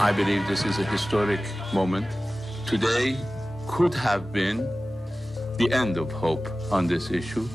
I believe this is a historic moment. Today could have been the end of hope on this issue,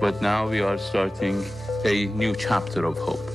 but now we are starting a new chapter of hope.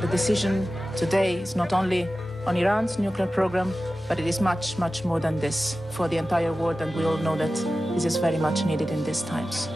The decision today is not only on Iran's nuclear program, but it is much, much more than this for the entire world, and we all know that this is very much needed in these times.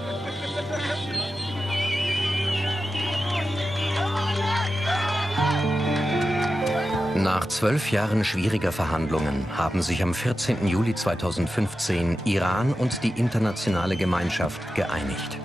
Nach zwölf Jahren schwieriger Verhandlungen haben sich am 14. Juli 2015 Iran und die internationale Gemeinschaft geeinigt.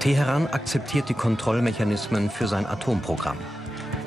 Teheran akzeptiert die Kontrollmechanismen für sein Atomprogramm.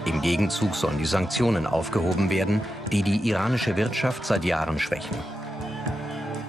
Im Gegenzug sollen die Sanktionen aufgehoben werden, die die iranische Wirtschaft seit Jahren schwächen.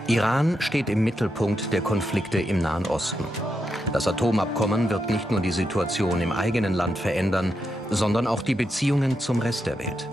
Iran steht im Mittelpunkt der Konflikte im Nahen Osten. Das Atomabkommen wird nicht nur die Situation im eigenen Land verändern, sondern auch die Beziehungen zum Rest der Welt.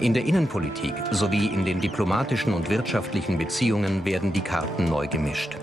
In der Innenpolitik sowie in den diplomatischen und wirtschaftlichen Beziehungen werden die Karten neu gemischt.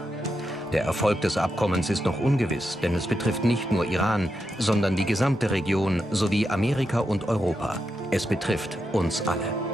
Der Erfolg des Abkommens ist noch ungewiss, denn es betrifft nicht nur Iran, sondern die gesamte Region sowie Amerika und Europa. Es betrifft uns alle.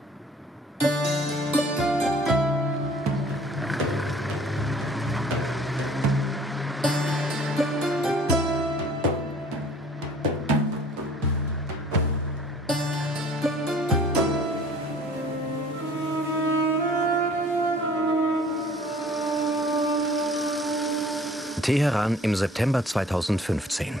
Teheran im September 2015.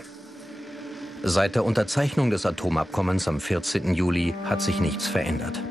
Seit der Unterzeichnung des Atomabkommens am 14. Juli hat sich nichts verändert.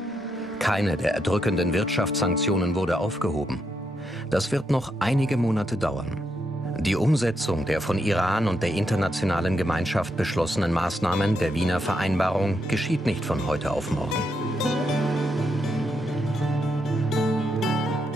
Keine der erdrückenden Wirtschaftssanktionen wurde aufgehoben. Das wird noch einige Monate dauern. Die Umsetzung der von Iran und der internationalen Gemeinschaft beschlossenen Maßnahmen der Wiener Vereinbarung geschieht nicht von heute auf morgen.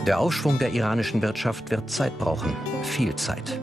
Der Aufschwung der iranischen Wirtschaft wird Zeit brauchen, viel Zeit.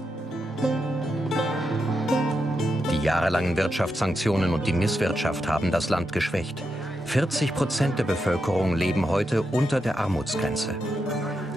Die jahrelangen Wirtschaftssanktionen und die Misswirtschaft haben das Land geschwächt. 40 Prozent der Bevölkerung leben heute unter der Armutsgrenze.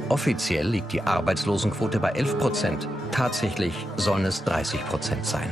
Offiziell liegt die Arbeitslosenquote bei 11 Prozent. Tatsächlich sollen es 30 Prozent sein.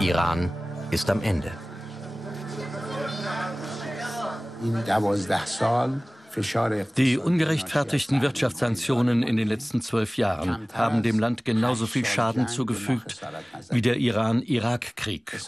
Iran ist am Ende. In die ungerechtfertigten Wirtschaftssanktionen in den letzten zwölf Jahren haben dem Land genauso viel Schaden zugefügt wie der Iran-Irak-Krieg.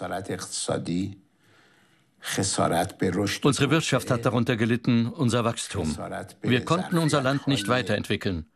Unsere Wirtschaft hat darunter gelitten, unser Wachstum. Wir konnten unser Land nicht weiterentwickeln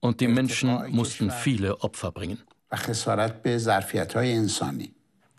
und die Menschen mussten viele Opfer bringen.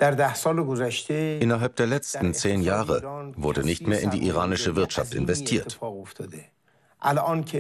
Innerhalb der letzten zehn Jahre wurde nicht mehr in die iranische Wirtschaft investiert.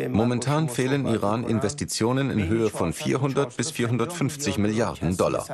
Momentan fehlen Iran Investitionen in Höhe von 400 bis 450 Milliarden Dollar.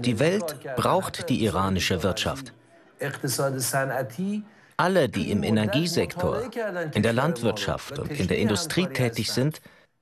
Die Welt braucht die iranische Wirtschaft. Alle, die im Energiesektor, in der Landwirtschaft und in der Industrie tätig sind,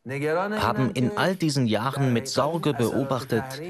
haben in all diesen Jahren mit Sorge beobachtet,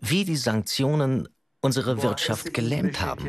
wie die Sanktionen unsere Wirtschaft gelähmt haben.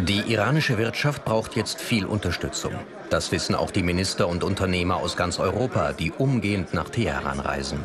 Die iranische Wirtschaft braucht jetzt viel Unterstützung. Das wissen auch die Minister und Unternehmer aus ganz Europa, die umgehend nach Teheran reisen.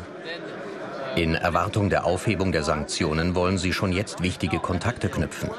In Erwartung der Aufhebung der Sanktionen wollen sie schon jetzt wichtige Kontakte knüpfen.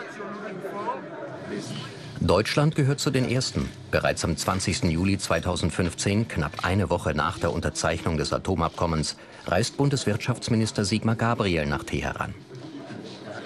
Deutschland gehört zu den ersten. Bereits am 20. Juli 2015, knapp eine Woche nach der Unterzeichnung des Atomabkommens, reist Bundeswirtschaftsminister Sigmar Gabriel nach Teheran.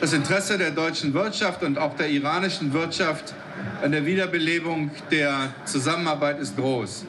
Das Interesse der deutschen Wirtschaft und auch der iranischen Wirtschaft an der Wiederbelebung der Zusammenarbeit ist groß.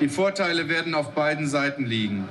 Die Vorteile werden auf beiden Seiten liegen.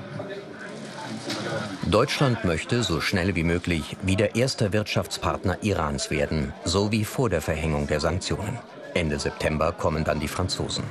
Deutschland möchte so schnell wie möglich wieder erster Wirtschaftspartner Irans werden, so wie vor der Verhängung der Sanktionen. Ende September kommen dann die Franzosen.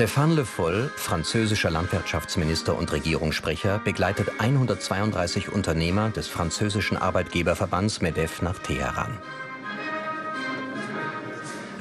Stéphane Le Foll, französischer Landwirtschaftsminister und Regierungssprecher, begleitet 132 Unternehmer des französischen Arbeitgeberverbands MEDEF nach Teheran.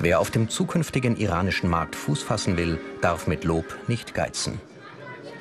Wer auf dem zukünftigen iranischen Markt Fuß fassen will, darf mit Lob nicht geizen.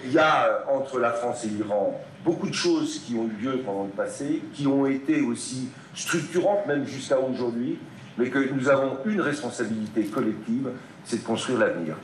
Il y a entre la France et l'Iran beaucoup de choses qui ont eu lieu pendant le passé, qui ont été aussi structurantes même jusqu'à aujourd'hui, mais que nous avons une responsabilité collective, c'est de construire l'avenir.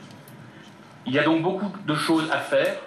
Il y a donc beaucoup de choses à faire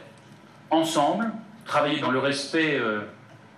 ensemble, travailler dans le respect euh,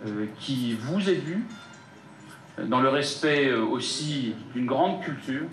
euh, qui vous est dû, dans le respect euh, aussi d'une grande culture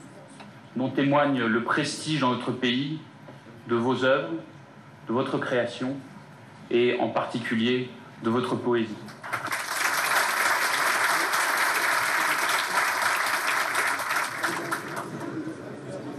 dont témoigne le prestige dans notre pays de vos œuvres, de votre création et en particulier de votre poésie.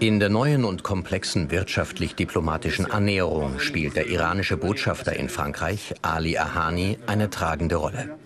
In der neuen und komplexen wirtschaftlich-diplomatischen Annäherung spielt der iranische Botschafter in Frankreich, Ali Ahani, eine tragende Rolle.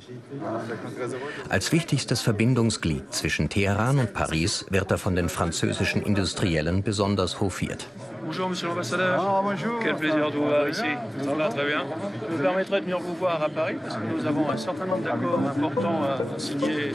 Als wichtigstes Verbindungsglied zwischen Teheran und Paris wird er von den französischen Industriellen besonders hofiert. Bonjour Monsieur l'ambassadeur. Ah, bonjour. Quel plaisir de vous voir ici. Ça va très bien. Je me permettrai de venir vous voir à Paris parce que nous avons un certain nombre d'accords importants à signer.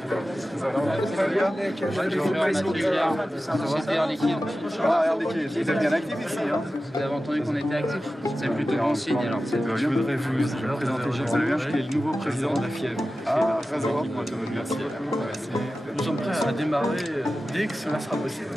Ah, Air Liquide. Vous êtes bien actif ici. Hein vous avez entendu qu'on était actif C'est plutôt bon signe. Alors, je voudrais vous présenter Jacques Saluage, qui est le nouveau président de la FIEV. Ah, très heureux. Nous sommes prêts à démarrer dès que cela sera possible.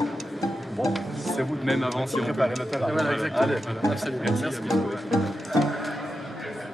Bon, c'est vous de même avant si on préparer le terrain. Voilà, exactement. Merci.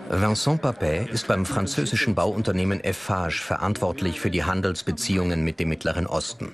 Vincent Papet ist beim französischen Bauunternehmen Eiffage verantwortlich für die Handelsbeziehungen mit dem Mittleren Osten.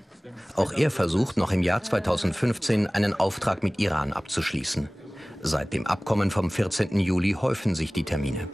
Auch er versucht noch im Jahr 2015 einen Auftrag mit Iran abzuschließen. Seit dem Abkommen vom 14. Juli häufen sich die Termine.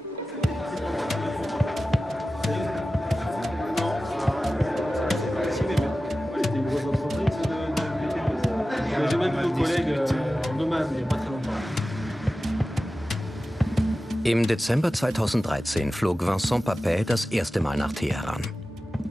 Im Dezember 2013 flog Vincent Papet das erste Mal nach Teheran.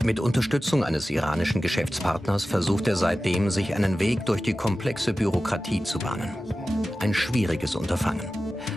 Mit Unterstützung eines iranischen Geschäftspartners versucht er seitdem, sich einen Weg durch die komplexe Bürokratie zu bahnen. Ein schwieriges Unterfangen.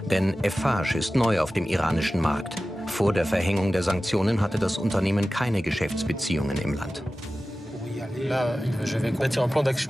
Denn Eiffage ist neu auf dem iranischen Markt. Vor der Verhängung der Sanktionen hatte das Unternehmen keine Geschäftsbeziehungen im Land.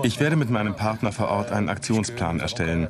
Ich werde mit meinem Partner vor Ort einen Aktionsplan erstellen.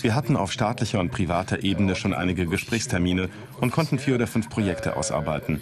Wir hatten auf staatlicher und privater Ebene schon einige Gesprächstermine und konnten vier oder fünf Projekte ausarbeiten.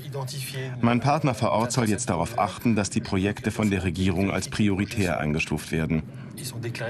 Mein Partner vor Ort soll jetzt darauf achten, dass die Projekte von der Regierung als prioritär eingestuft werden.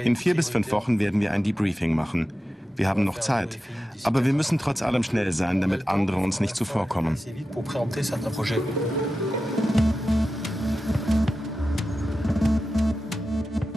In vier bis fünf Wochen werden wir ein Debriefing machen. Wir haben noch Zeit, aber wir müssen trotz allem schnell sein, damit andere uns nicht zuvorkommen.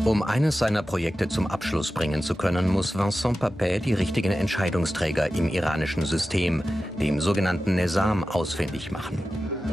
Um eines seiner Projekte zum Abschluss bringen zu können, muss Vincent Papet die richtigen Entscheidungsträger im iranischen System, dem sogenannten Nesam, ausfindig machen.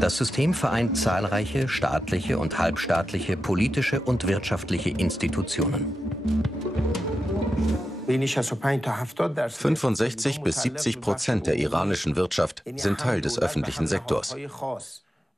Das System vereint zahlreiche staatliche und halbstaatliche politische und wirtschaftliche Institutionen. 65 bis 70 Prozent der iranischen Wirtschaft sind Teil des öffentlichen Sektors.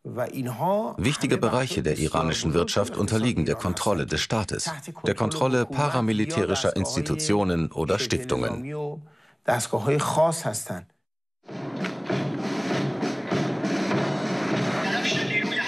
Wichtige Bereiche der iranischen Wirtschaft unterliegen der Kontrolle des Staates, der Kontrolle paramilitärischer Institutionen oder Stiftungen.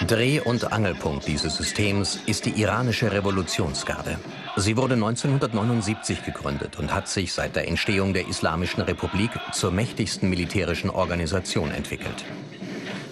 Dreh- und Angelpunkt dieses Systems ist die iranische Revolutionsgarde. Sie wurde 1979 gegründet und hat sich seit der Entstehung der Islamischen Republik zur mächtigsten militärischen Organisation entwickelt.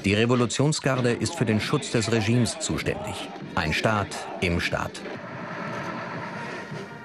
Die Revolutionsgarde ist für den Schutz des Regimes zuständig. Ein Staat im Staat.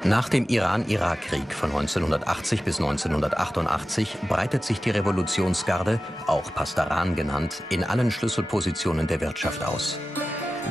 Nach dem Iran-Irak-Krieg von 1980 bis 1988 breitet sich die Revolutionsgarde, auch Pastaran genannt, in allen Schlüsselpositionen der Wirtschaft aus.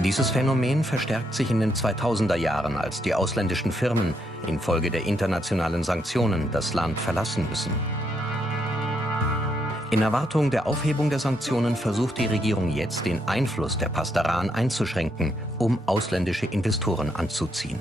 Dieses Phänomen verstärkt sich in den 2000er Jahren, als die ausländischen Firmen infolge der internationalen Sanktionen das Land verlassen müssen. In Erwartung der Aufhebung der Sanktionen versucht die Regierung jetzt, den Einfluss der Pastaran einzuschränken, um ausländische Investoren anzuziehen.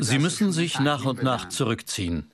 Sie müssen sich nach und nach zurückziehen.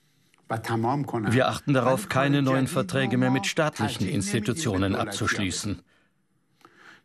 Wir achten darauf, keine neuen Verträge mehr mit staatlichen Institutionen abzuschließen.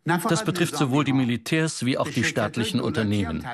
Das betrifft sowohl die Militärs wie auch die staatlichen Unternehmen.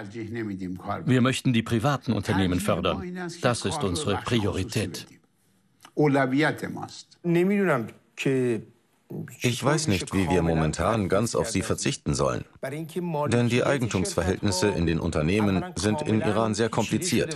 Wir möchten die privaten Unternehmen fördern. Das ist unsere Priorität. Ich weiß nicht, wie wir momentan ganz auf sie verzichten sollen. Denn die Eigentumsverhältnisse in den Unternehmen sind in Iran sehr kompliziert.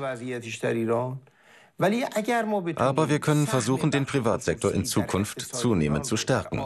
Aber wir können versuchen, den Privatsektor in Zukunft zunehmend zu stärken.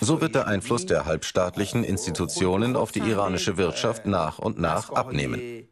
So wird der Einfluss der halbstaatlichen Institutionen auf die iranische Wirtschaft nach und nach abnehmen.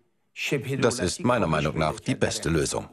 Das ist meiner Meinung nach die beste Lösung.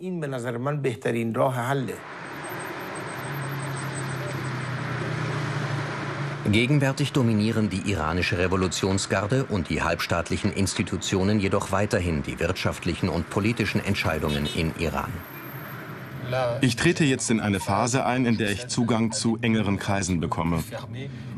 Gegenwärtig dominieren die iranische Revolutionsgarde und die halbstaatlichen Institutionen jedoch weiterhin die wirtschaftlichen und politischen Entscheidungen in Iran. Ich trete jetzt in eine Phase ein, in der ich Zugang zu engeren Kreisen bekomme.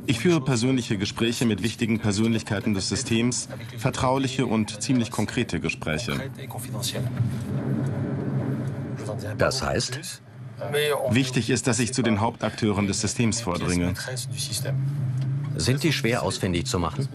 Ich führe persönliche Gespräche mit wichtigen Persönlichkeiten des Systems, vertrauliche und ziemlich konkrete Gespräche. Das heißt? Wichtig ist, dass ich zu den Hauptakteuren des Systems vordringe. Sind die schwer ausfindig zu machen?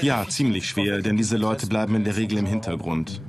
Ja, ziemlich schwer, denn diese Leute bleiben in der Regel im Hintergrund.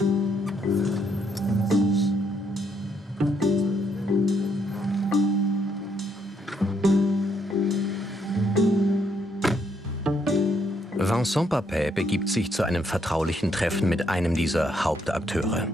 Vincent Papet begibt sich zu einem vertraulichen Treffen mit einem dieser Hauptakteure.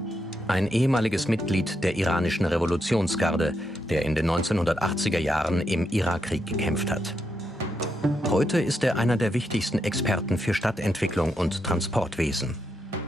Ein ehemaliges Mitglied der iranischen Revolutionsgarde, der in den 1980er Jahren im Irakkrieg gekämpft hat. Heute ist er einer der wichtigsten Experten für Stadtentwicklung und Transportwesen.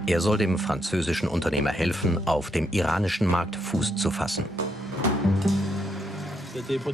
Er soll dem französischen Unternehmer helfen, auf dem iranischen Markt Fuß zu fassen.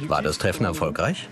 War das Treffen erfolgreich?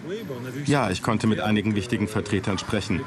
Ja, ich konnte mit einigen wichtigen Vertretern sprechen.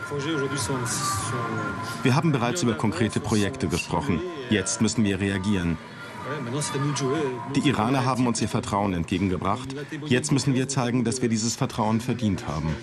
Wir haben bereits über konkrete Projekte gesprochen. Jetzt müssen wir reagieren. Die Iraner haben uns ihr Vertrauen entgegengebracht. Jetzt müssen wir zeigen, dass wir dieses Vertrauen verdient haben.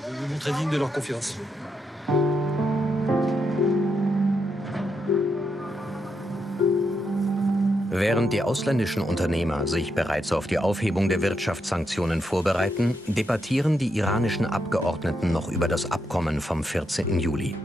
Während die ausländischen Unternehmer sich bereits auf die Aufhebung der Wirtschaftssanktionen vorbereiten, debattieren die iranischen Abgeordneten noch über das Abkommen vom 14. Juli.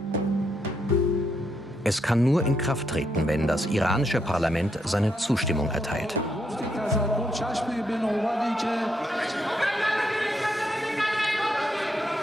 Es kann nur in Kraft treten, wenn das iranische Parlament seine Zustimmung erteilt.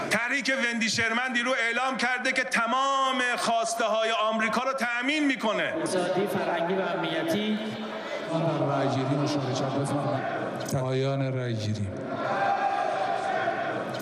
تحریک وندی شرمن دیرو اعلام کرده که تمام خواسته های آمریکا رو تأمین میکنه اقتصادی فرهنگی و امنیتی رایگیری مشارکت بفرمایید پایان رایگیری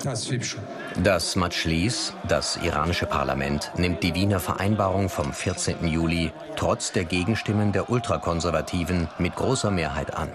تصویب شد Das Majlis, das iranische Parlament, nimmt die Wiener Vereinbarung vom 14. Juli trotz der Gegenstimmen der Ultrakonservativen mit großer Mehrheit an.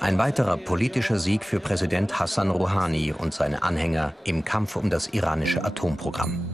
Ein weiterer politischer Sieg für Präsident Hassan Rouhani und seine Anhänger im Kampf um das iranische Atomprogramm.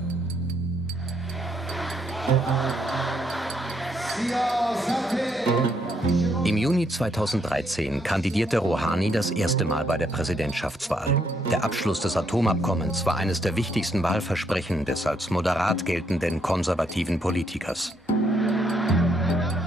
Juni 2013 kandidierte Rouhani das erste Mal bei der Präsidentschaftswahl. Der Abschluss des Atomabkommens war eines der wichtigsten Wahlversprechen des als moderat geltenden konservativen Politikers.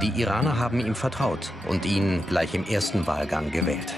Die Iraner haben ihm vertraut und ihn gleich im ersten Wahlgang gewählt.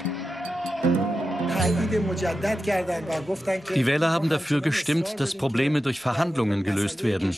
Die Wähler haben dafür gestimmt, dass Probleme durch Verhandlungen gelöst werden.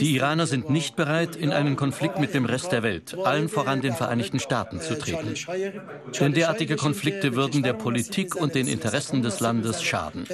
Die Iraner sind nicht bereit, in einen Konflikt mit dem Rest der Welt, allen voran den Vereinigten Staaten, zu treten. Denn derartige Konflikte würden der Politik und den Interessen des Landes schaden.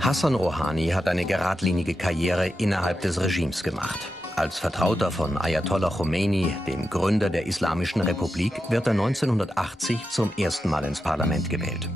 Hassan Rouhani hat eine geradlinige Karriere innerhalb des Regimes gemacht. Als Vertrauter von Ayatollah Khomeini, dem Gründer der Islamischen Republik, wird er 1980 zum ersten Mal ins Parlament gewählt.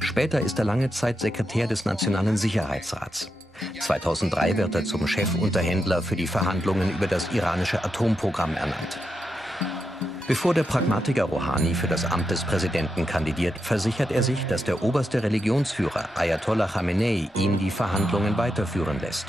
Später ist er lange Zeit Sekretär des Nationalen Sicherheitsrats. 2003 wird er zum Chefunterhändler für die Verhandlungen über das iranische Atomprogramm ernannt. Bevor der Pragmatiker Rouhani für das Amt des Präsidenten kandidiert, versichert er sich, dass der oberste Religionsführer Ayatollah Khamenei ihn die Verhandlungen weiterführen lässt.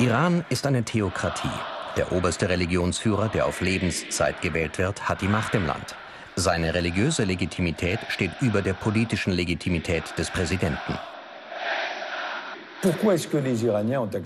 Iran ist eine Theokratie. Der oberste Religionsführer, der auf Lebenszeit gewählt wird, hat die Macht im Land. Seine religiöse Legitimität steht über der politischen Legitimität des Präsidenten.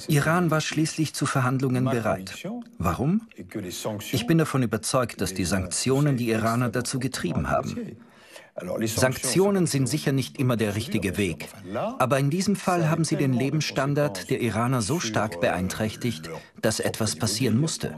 Iran war schließlich zu Verhandlungen bereit. Warum? Ich bin davon überzeugt, dass die Sanktionen die Iraner dazu getrieben haben. Sanktionen sind sicher nicht immer der richtige Weg, aber in diesem Fall haben sie den Lebensstandard der Iraner so stark beeinträchtigt, dass etwas passieren musste.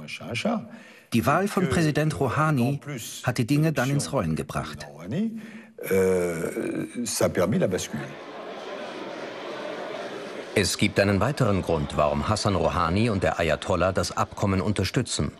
Die Wahl von Präsident Rouhani hat die Dinge dann ins Rollen gebracht. Es gibt einen weiteren Grund, warum Hassan Rouhani und der Ayatollah das Abkommen unterstützen.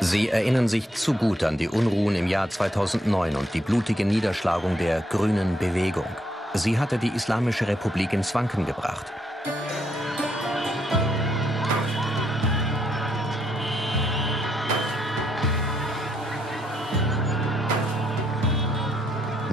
Sie erinnern sich zu gut an die Unruhen im Jahr 2009 und die blutige Niederschlagung der Grünen Bewegung. Sie hatte die Islamische Republik ins Wanken gebracht.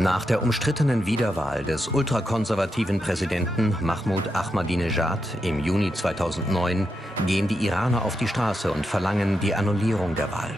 Nach der umstrittenen Wiederwahl des ultrakonservativen Präsidenten Mahmoud Ahmadinejad im Juni 2009 gehen die Iraner auf die Straße und verlangen die Annullierung der Wahl.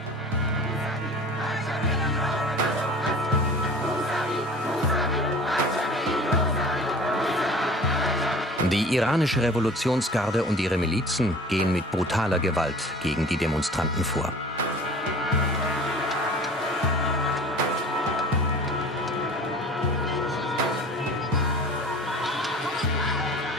Die iranische Revolutionsgarde und ihre Milizen gehen mit brutaler Gewalt gegen die Demonstranten vor.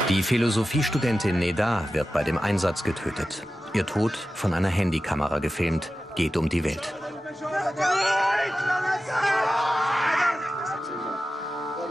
Die Philosophiestudentin Neda wird bei dem Einsatz getötet. Ihr Tod, von einer Handykamera gefilmt, geht um die Welt.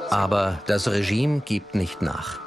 Aber das Regime gibt nicht nach.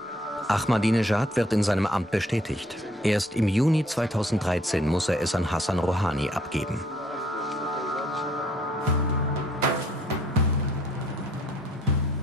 Ahmadinejad wird in seinem Amt bestätigt. Erst im Juni 2013 muss er es an Hassan Rouhani abgeben.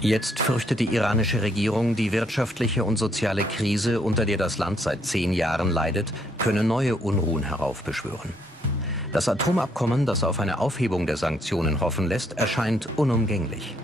Jetzt fürchtet die iranische Regierung, die wirtschaftliche und soziale Krise, unter der das Land seit zehn Jahren leidet, könne neue Unruhen heraufbeschwören. Das Atomabkommen, das auf eine Aufhebung der Sanktionen hoffen lässt, erscheint unumgänglich.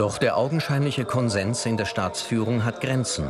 Doch der augenscheinliche Konsens in der Staatsführung hat Grenzen.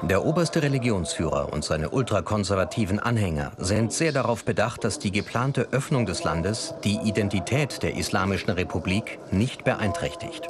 Der oberste Religionsführer und seine ultrakonservativen Anhänger sind sehr darauf bedacht, dass die geplante Öffnung des Landes die Identität der Islamischen Republik nicht beeinträchtigt.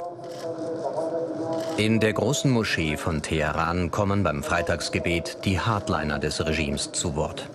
In der großen Moschee von Teheran kommen beim Freitagsgebet die Hardliner des Regimes zu Wort.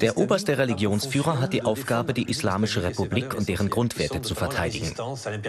Der oberste Religionsführer hat die Aufgabe, die Islamische Republik und deren Grundwerte zu verteidigen.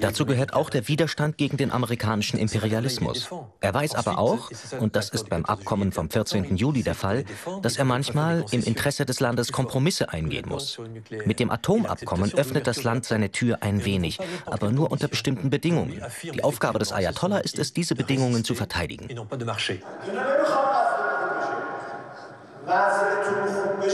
Dazu gehört auch der Widerstand gegen den amerikanischen Imperialismus. Er weiß aber auch, und das ist beim Abkommen vom 14. Juli der Fall, dass er manchmal im Interesse des Landes Kompromisse eingehen muss. Mit dem Atomabkommen öffnet das Land seine Tür ein wenig, aber nur unter bestimmten Bedingungen. Die Aufgabe des Ayatollah ist es, diese Bedingungen zu verteidigen.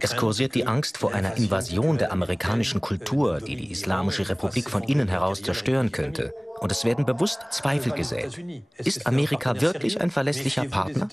Es kursiert die Angst vor einer Invasion der amerikanischen Kultur, die die Islamische Republik von innen heraus zerstören könnte. Und es werden bewusst Zweifel gesät. Ist Amerika wirklich ein verlässlicher Partner?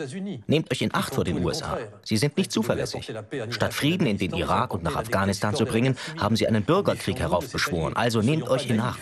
Nehmt euch in Acht vor den USA. Sie sind nicht zuverlässig. Statt Frieden in den Irak und nach Afghanistan zu bringen, haben sie einen Bürgerkrieg heraufbeschworen. Also nehmt euch in Acht.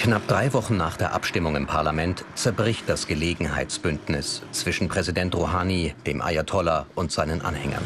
Knapp drei Wochen nach der Abstimmung im Parlament zerbricht das Gelegenheitsbündnis zwischen Präsident Rouhani, dem Ayatollah und seinen Anhängern.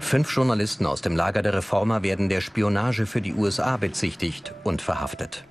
Fünf Journalisten aus dem Lager der Reformer werden der Spionage für die USA bezichtigt und verhaftet.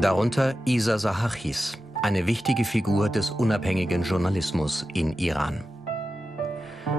Darunter Isa Sahachis, eine wichtige Figur des unabhängigen Journalismus in Iran.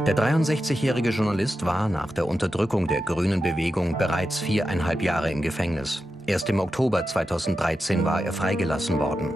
Der 63-jährige Journalist war nach der Unterdrückung der grünen Bewegung bereits viereinhalb Jahre im Gefängnis. Erst im Oktober 2013 war er freigelassen worden.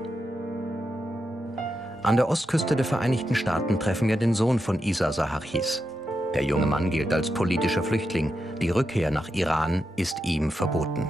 An der Ostküste der Vereinigten Staaten treffen wir den Sohn von Isa Sahachis. Der junge Mann gilt als politischer Flüchtling. Die Rückkehr nach Iran ist ihm verboten.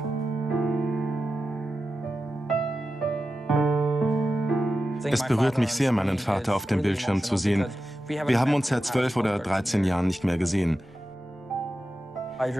Es berührt mich sehr, meinen Vater auf dem Bildschirm zu sehen. Wir haben uns seit zwölf oder 13 Jahren nicht mehr gesehen.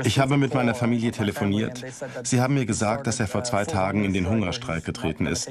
Ich habe mit meiner Familie telefoniert. Sie haben mir gesagt, dass er vor zwei Tagen in den Hungerstreik getreten ist.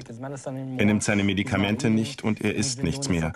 Er nimmt seine Medikamente nicht und er isst nichts mehr.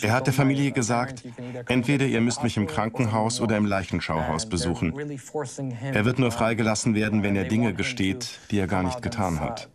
Er hat der Familie gesagt, entweder ihr müsst mich im Krankenhaus oder im Leichenschauhaus besuchen. Er wird nur freigelassen werden, wenn er Dinge gesteht, die er gar nicht getan hat.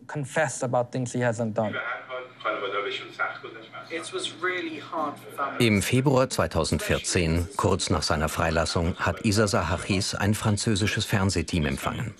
Im Februar 2014, kurz nach seiner Freilassung, hat Isa Sahachis ein französisches Fernsehteam empfangen.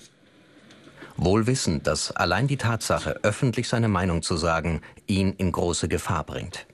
Wohl wissend, dass allein die Tatsache, öffentlich seine Meinung zu sagen, ihn in große Gefahr bringt.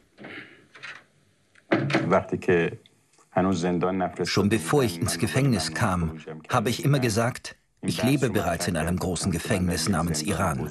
Schon bevor ich ins Gefängnis kam, habe ich immer gesagt, ich lebe bereits in einem großen Gefängnis namens Iran,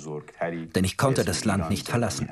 denn ich konnte das Land nicht verlassen.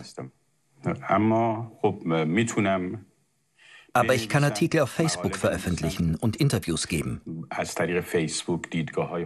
Aber ich kann Artikel auf Facebook veröffentlichen und Interviews geben.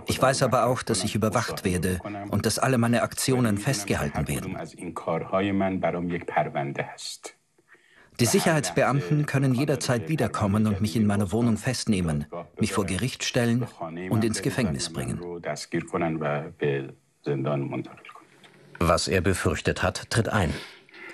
Ich weiß aber auch, dass ich überwacht werde und dass alle meine Aktionen festgehalten werden. Die Sicherheitsbeamten können jederzeit wiederkommen und mich in meiner Wohnung festnehmen, mich vor Gericht stellen und ins Gefängnis bringen. Was er befürchtet hat, tritt ein.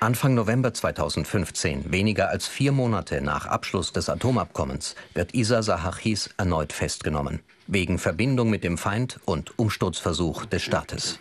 Anfang November 2015, weniger als vier Monate nach Abschluss des Atomabkommens, wird Isa Sahachis erneut festgenommen, wegen Verbindung mit dem Feind und Umsturzversuch des Staates.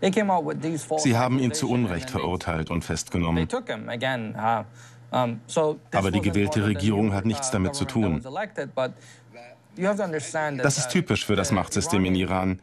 Sie haben ihn zu Unrecht verurteilt und festgenommen. Aber die gewählte Regierung hat nichts damit zu tun. Das ist typisch für das Machtsystem in Iran.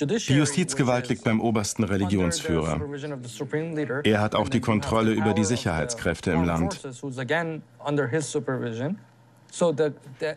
Die Justizgewalt liegt beim obersten Religionsführer. Er hat auch die Kontrolle über die Sicherheitskräfte im Land.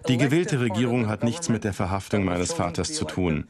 Die gewählte Regierung hat nichts mit der Verhaftung meines Vaters zu tun.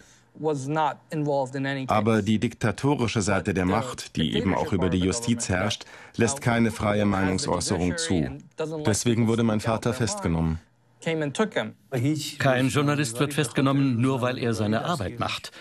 Aber die diktatorische Seite der Macht, die eben auch über die Justiz herrscht, lässt keine freie Meinungsäußerung zu. Deswegen wurde mein Vater festgenommen. Kein Journalist wird festgenommen, nur weil er seine Arbeit macht.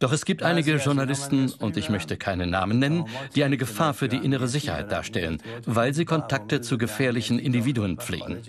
Doch es gibt einige Journalisten, und ich möchte keine Namen nennen, die eine Gefahr für die innere Sicherheit darstellen, weil sie Kontakte zu gefährlichen Individuen pflegen.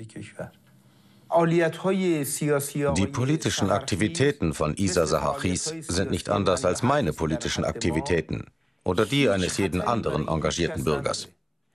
Die politischen Aktivitäten von Isa Sahachis sind nicht anders als meine politischen Aktivitäten oder die eines jeden anderen engagierten Bürgers.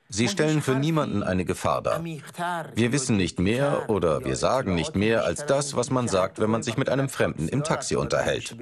Sie stellen für niemanden eine Gefahr dar. Wir wissen nicht mehr oder wir sagen nicht mehr als das, was man sagt, wenn man sich mit einem Fremden im Taxi unterhält.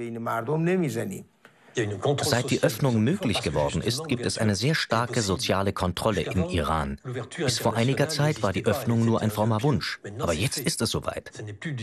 Seit die Öffnung möglich geworden ist, gibt es eine sehr starke soziale Kontrolle im Iran. Bis vor einiger Zeit war die Öffnung nur ein frommer Wunsch. Aber jetzt ist es soweit.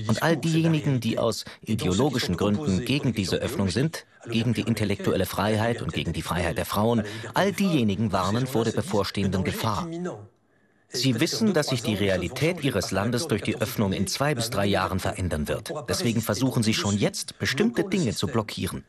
Und all diejenigen, die aus ideologischen Gründen gegen diese Öffnung sind, gegen die intellektuelle Freiheit und gegen die Freiheit der Frauen, all diejenigen warnen vor der bevorstehenden Gefahr. Sie wissen, dass sich die Realität Ihres Landes durch die Öffnung in zwei bis drei Jahren verändern wird. Deswegen versuchen Sie schon jetzt, bestimmte Dinge zu blockieren.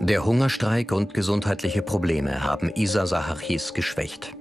Der Hungerstreik und gesundheitliche Probleme haben Isa Sahachis geschwächt.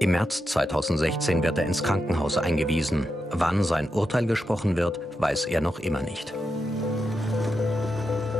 Im März 2016 wird er ins Krankenhaus eingewiesen. Wann sein Urteil gesprochen wird, weiß er noch immer nicht.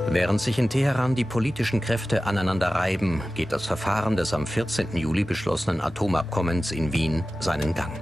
Während sich in Teheran die politischen Kräfte aneinander reiben, geht das Verfahren des am 14. Juli beschlossenen Atomabkommens in Wien seinen Gang.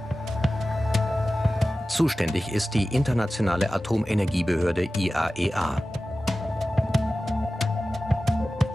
Zuständig ist die Internationale Atomenergiebehörde IAEA. E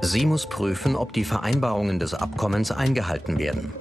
Sie muss prüfen, ob die Vereinbarungen des Abkommens eingehalten werden.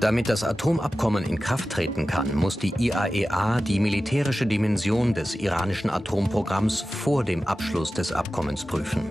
Damit das Atomabkommen in Kraft treten kann, muss die IAEA e die militärische Dimension des iranischen Atomprogramms vor dem Abschluss des Abkommens prüfen.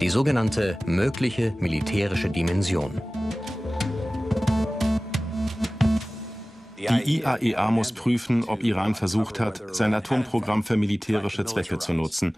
Die sogenannte mögliche militärische Dimension. Die IAEA e muss prüfen, ob Iran versucht hat, sein Atomprogramm für militärische Zwecke zu nutzen.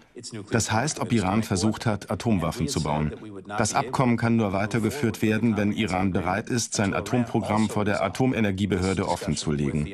Das heißt, ob Iran versucht hat, Atomwaffen zu bauen. Das Abkommen kann nur weitergeführt werden, wenn Iran bereit ist, sein Atomprogramm vor der Atomenergiebehörde offenzulegen.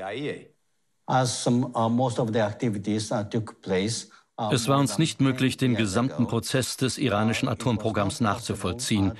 Es war uns nicht möglich, den gesamten Prozess des iranischen Atomprogramms nachzuvollziehen,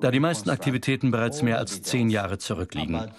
da die meisten Aktivitäten bereits mehr als zehn Jahre zurückliegen.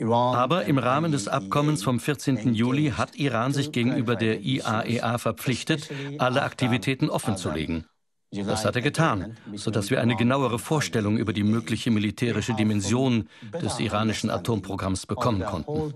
Aber im Rahmen des Abkommens vom 14. Juli hat Iran sich gegenüber der IAEA e verpflichtet, alle Aktivitäten offenzulegen. Das hat er getan, sodass wir eine genauere Vorstellung über die mögliche militärische Dimension des iranischen Atomprogramms bekommen konnten.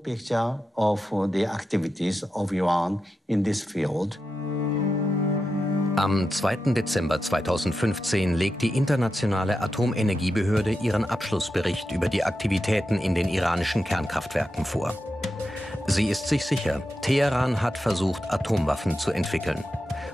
Am 2. Dezember 2015 legt die Internationale Atomenergiebehörde ihren Abschlussbericht über die Aktivitäten in den iranischen Kernkraftwerken vor. Sie ist sich sicher, Teheran hat versucht, Atomwaffen zu entwickeln.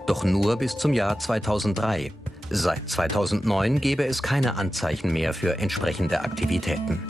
Doch nur bis zum Jahr 2003. Seit 2009 gebe es keine Anzeichen mehr für entsprechende Aktivitäten.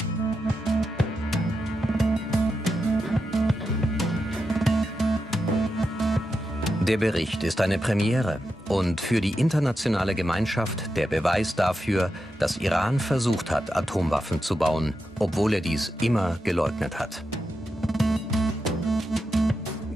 Der Bericht ist eine Premiere und für die internationale Gemeinschaft der Beweis dafür, dass Iran versucht hat, Atomwaffen zu bauen, obwohl er dies immer geleugnet hat.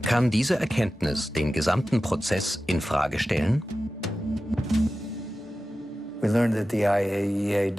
Kann diese Erkenntnis den gesamten Prozess in Frage stellen? E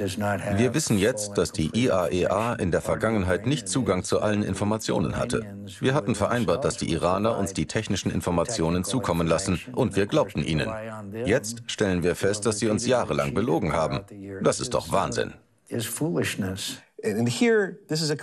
Wir wissen jetzt, dass die IAEA e in der Vergangenheit nicht Zugang zu allen Informationen hatte. Wir hatten vereinbart, dass die Iraner uns die technischen Informationen zukommen lassen und wir glaubten ihnen. Jetzt stellen wir fest, dass sie uns jahrelang belogen haben. Das ist doch Wahnsinn.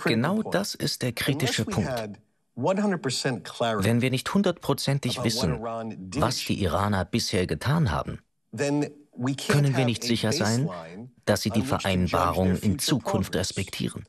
Genau das ist der kritische Punkt. Wenn wir nicht hundertprozentig wissen, was die Iraner bisher getan haben, können wir nicht sicher sein, dass sie die Vereinbarung in Zukunft respektieren.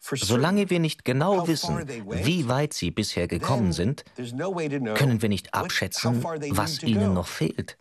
Solange wir nicht genau wissen, wie weit sie bisher gekommen sind, können wir nicht abschätzen, was ihnen noch fehlt,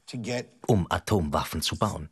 um Atomwaffen zu bauen.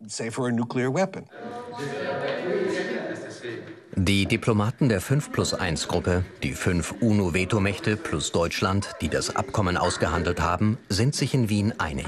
Die Diplomaten der 5 plus 1 Gruppe, die fünf UNO-Vetomächte plus Deutschland, die das Abkommen ausgehandelt haben, sind sich in Wien einig.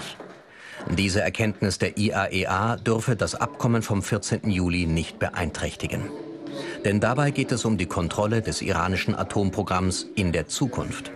Diese Erkenntnis der IAEA e dürfe das Abkommen vom 14. Juli nicht beeinträchtigen. Denn dabei geht es um die Kontrolle des iranischen Atomprogramms in der Zukunft.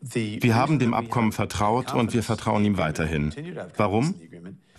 Wir haben dem Abkommen vertraut und wir vertrauen ihm weiterhin. Warum?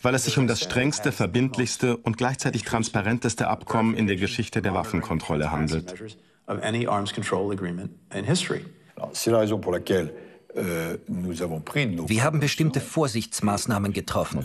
weil es sich um das strengste, verbindlichste und gleichzeitig transparenteste Abkommen in der Geschichte der Waffenkontrolle handelt. Wir haben bestimmte Vorsichtsmaßnahmen getroffen,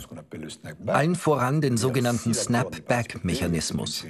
allen voran den sogenannten Snapback-Mechanismus.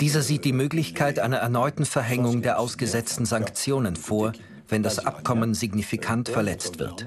Dieser sieht die Möglichkeit einer erneuten Verhängung der ausgesetzten Sanktionen vor, wenn das Abkommen signifikant verletzt wird.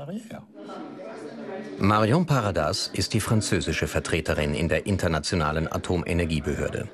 Marion Paradas ist die französische Vertreterin in der Internationalen Atomenergiebehörde.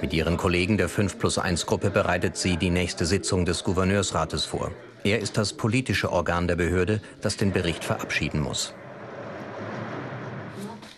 Mit ihren Kollegen der 5 plus 1 Gruppe bereitet sie die nächste Sitzung des Gouverneursrates vor. Er ist das politische Organ der Behörde, das den Bericht verabschieden muss.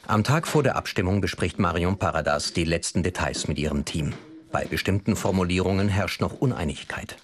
Am Tag vor der Abstimmung bespricht Marion Paradas die letzten Details mit ihrem Team. Bei bestimmten Formulierungen herrscht noch Uneinigkeit.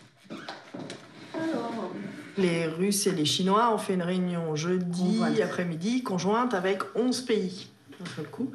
Les Russes et les Chinois ont fait une réunion jeudi après-midi conjointe avec 11 pays. Seul coup.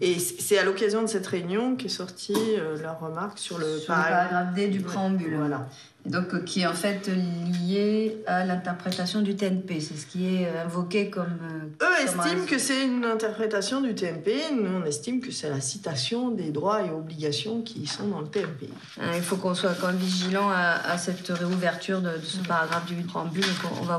Et c'est à l'occasion de cette réunion qu'est sortie euh, leur remarque sur le sur paragraphe, paragraphe D du préambule. Voilà. Donc, euh, qui est en fait lié à l'interprétation du TNP. C'est ce qui est euh, invoqué comme. Euh, Eux comme estiment que c'est une interprétation du TNP. Nous, on estime que c'est la citation des droits et obligations qui sont dans le TNP. Il faut qu'on soit quand même vigilant à, à cette réouverture de, de, ce paragraphe du préambule. Donc, on, va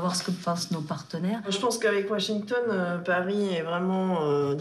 voir ce que pensent nos partenaires. Je pense qu'avec Washington, Paris est vraiment. Euh,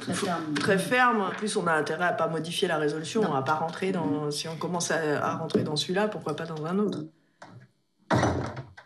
Très ferme. Très ferme. En plus, on a intérêt à pas modifier la résolution, non. à pas rentrer dans. Si on commence à, à rentrer dans celui-là, pourquoi pas dans un autre?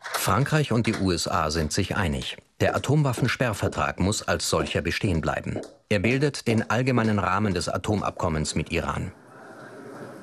Frankreich und die USA sind sich einig. Der Atomwaffensperrvertrag muss als solcher bestehen bleiben. Er bildet den allgemeinen Rahmen des Atomabkommens mit Iran.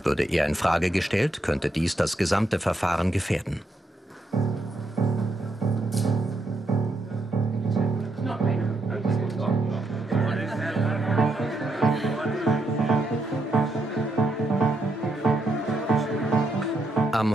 Würde er in Frage gestellt, könnte dies das gesamte Verfahren gefährden.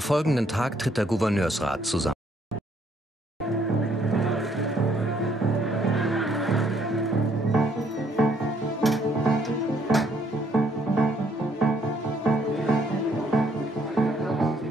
Folgenden Tag tritt der Gouverneursrat zusammen.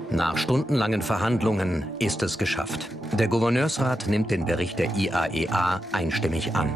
Nach stundenlangen Verhandlungen ist es geschafft. Der Gouverneursrat nimmt den Bericht der IAEA e einstimmig an.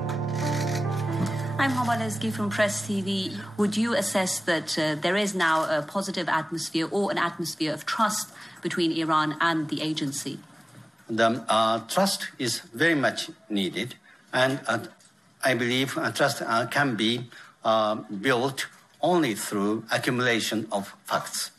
I'm Homaleski from Press TV. Would you assess that uh, there is now a positive atmosphere or an atmosphere of trust between Iran and the agency? The uh, trust is very much needed, and uh, I believe uh, trust uh, can be uh, built only through accumulation of facts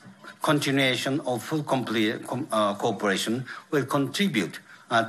continuation of full complete, uh, cooperation will contribute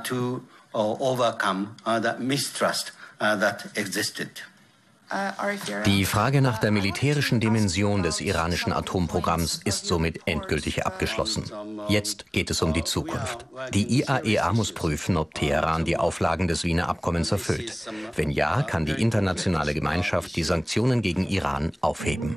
to overcome the mistrust that existed. Die Frage nach der militärischen Dimension des iranischen Atomprogramms ist somit endgültig abgeschlossen. Jetzt geht es um die Zukunft. Die IAEA e muss prüfen, ob Teheran die Auflagen des Wiener Abkommens erfüllt. Wenn ja, kann die internationale Gemeinschaft die Sanktionen gegen Iran aufheben.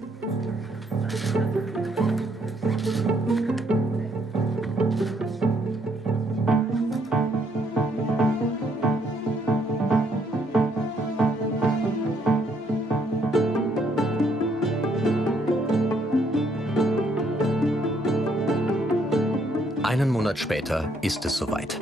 Monat später ist es soweit.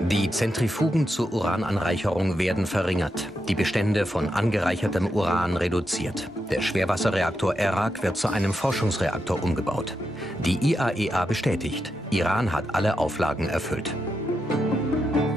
Die Zentrifugen zur Urananreicherung werden verringert, die Bestände von angereichertem Uran reduziert. Der Schwerwasserreaktor Erak wird zu einem Forschungsreaktor umgebaut. Die IAEA e bestätigt, Iran hat alle Auflagen erfüllt.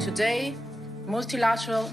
Today, multilateral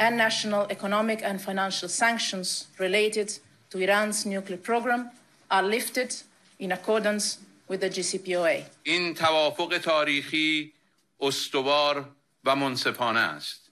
and national economic and financial sanctions related to Iran's nuclear program are lifted in accordance with the JCPOA. این توافق تاریخی استوار و منصفانه است.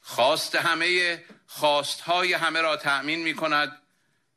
خواست همه خواستهای همه را تأمین می کند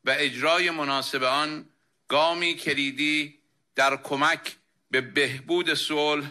و اجرای مناسب آن گامی کلیدی در کمک به بهبود صلح،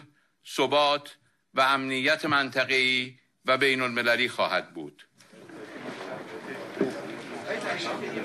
ثبات و امنیت منطقه‌ای و بین المللی خواهد بود.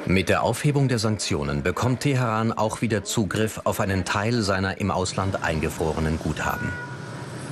Mit der Aufhebung der Sanktionen bekommt Teheran auch wieder Zugriff auf einen Teil seiner im Ausland eingefrorenen Guthaben.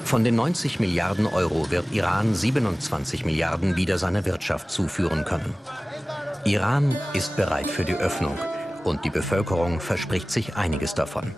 Von den 90 Milliarden Euro wird Iran 27 Milliarden wieder seiner Wirtschaft zuführen können. Iran ist bereit für die Öffnung und die Bevölkerung verspricht sich einiges davon.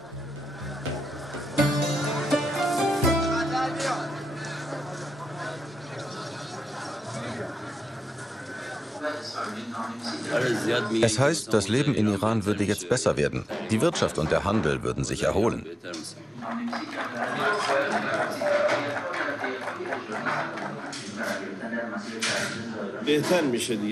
Es heißt, das Leben in Iran würde jetzt besser werden. Die Wirtschaft und der Handel würden sich erholen.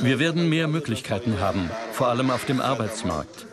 Wir werden mehr Möglichkeiten haben, vor allem auf dem Arbeitsmarkt.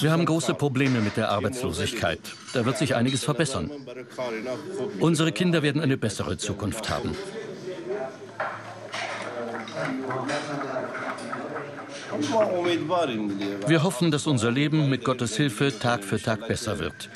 Wir haben große Probleme mit der Arbeitslosigkeit. Da wird sich einiges verbessern. Unsere Kinder werden eine bessere Zukunft haben. Wir hoffen, dass unser Leben mit Gottes Hilfe Tag für Tag besser wird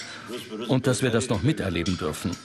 und dass wir das noch miterleben dürfen.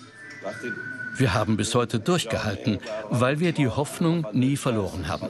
Wir haben bis heute durchgehalten, weil wir die Hoffnung nie verloren haben.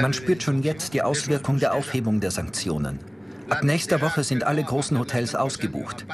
Man spürt schon jetzt die Auswirkung der Aufhebung der Sanktionen. Ab nächster Woche sind alle großen Hotels ausgebucht.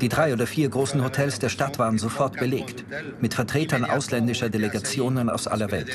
Die drei oder vier großen Hotels der Stadt waren sofort belegt, mit Vertretern ausländischer Delegationen aus aller Welt.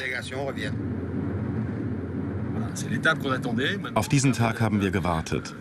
Auf diesen Tag haben wir gewartet.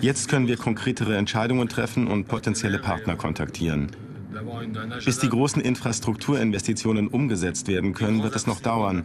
Jetzt können wir konkretere Entscheidungen treffen und potenzielle Partner kontaktieren. Bis die großen Infrastrukturinvestitionen umgesetzt werden können, wird es noch dauern,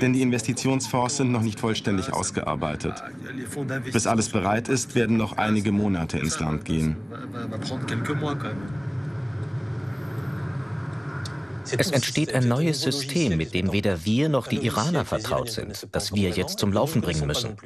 denn die Investitionsfonds sind noch nicht vollständig ausgearbeitet. Bis alles bereit ist, werden noch einige Monate ins Land gehen. Es entsteht ein neues System, mit dem weder wir noch die Iraner vertraut sind, das wir jetzt zum Laufen bringen müssen.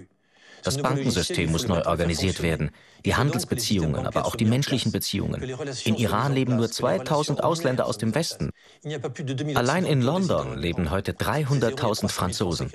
Das Bankensystem muss neu organisiert werden, die Handelsbeziehungen, aber auch die menschlichen Beziehungen. In Iran leben nur 2000 Ausländer aus dem Westen. Allein in London leben heute 300.000 Franzosen.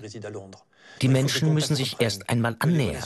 Die Menschen müssen sich erst einmal annähern.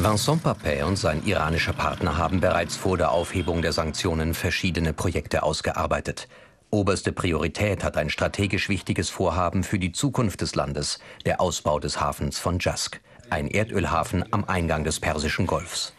Vincent Papet und sein iranischer Partner haben bereits vor der Aufhebung der Sanktionen verschiedene Projekte ausgearbeitet. Oberste Priorität hat ein strategisch wichtiges Vorhaben für die Zukunft des Landes, der Ausbau des Hafens von Jask, ein Erdölhafen am Eingang des Persischen Golfs.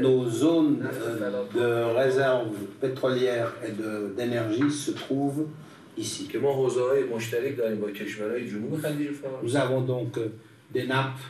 Nos zones euh, de réserve pétrolière et d'énergie se trouvent ici. Nous avons donc euh, des nappes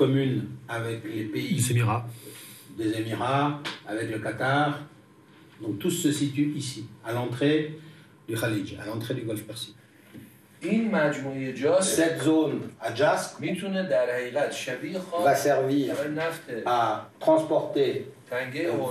communes avec les pays des Émirats. des Émirats, avec le Qatar. Donc tout se situe ici, à l'entrée du Khalij, à l'entrée du Golfe Persique. Cette zone à Jask va servir à transporter,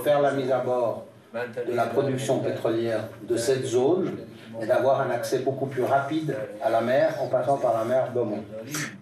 faire la mise à bord de la production pétrolière de cette zone et d'avoir un accès beaucoup plus rapide à la mer en passant par la mer d'Oman.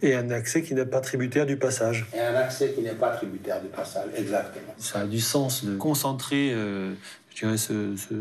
Et un accès qui n'est pas tributaire du passage. Et un accès qui n'est pas tributaire du passage, exactement. Ça a du sens de concentrer, euh, je dirais, ce, ce,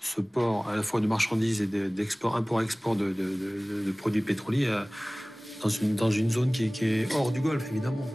ce, port à la fois de marchandises et d'export, import-export de, de, de, de, produits pétroliers à, dans, une, dans une zone qui, qui est hors du Golfe, évidemment.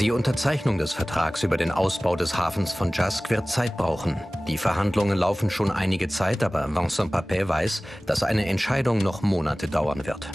Die Unterzeichnung des Vertrags über den Ausbau des Hafens von Jask wird Zeit brauchen. Die Verhandlungen laufen schon einige Zeit, aber Vincent Papet weiß, dass eine Entscheidung noch Monate dauern wird.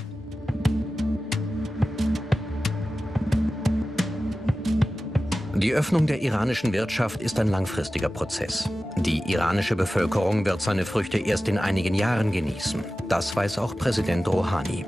Die Öffnung der iranischen Wirtschaft ist ein langfristiger Prozess. Die iranische Bevölkerung wird seine Früchte erst in einigen Jahren genießen. Das weiß auch Präsident Rouhani.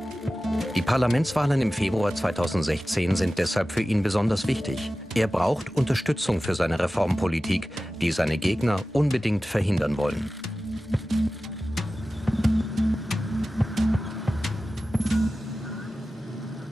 Die Parlamentswahlen im Februar 2016 sind deshalb für ihn besonders wichtig. Er braucht Unterstützung für seine Reformpolitik, die seine Gegner unbedingt verhindern wollen.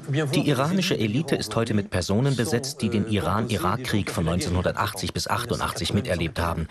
Die iranische Elite ist heute mit Personen besetzt, die den Iran-Irak-Krieg von 1980 bis 88 miterlebt haben.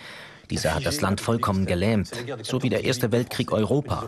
Dieser hat das Land vollkommen gelähmt, so wie der Erste Weltkrieg Europa.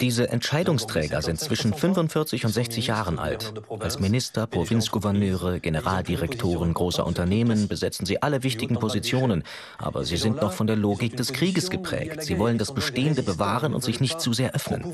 Diese Entscheidungsträger sind zwischen 45 und 60 Jahren alt. Als Minister, Provinzgouverneure, Generaldirektoren großer Unternehmen besetzen sie alle wichtigen Positionen. Aber sie sind noch von der Logik des Krieges geprägt. Sie wollen das Bestehende bewahren und sich nicht zu sehr öffnen.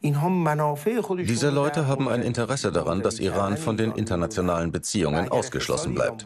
Diese Leute haben ein Interesse daran, dass Iran von den internationalen Beziehungen ausgeschlossen bleibt.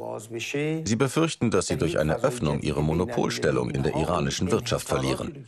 Sie befürchten, dass sie durch eine Öffnung ihre Monopolstellung in der iranischen Wirtschaft verlieren.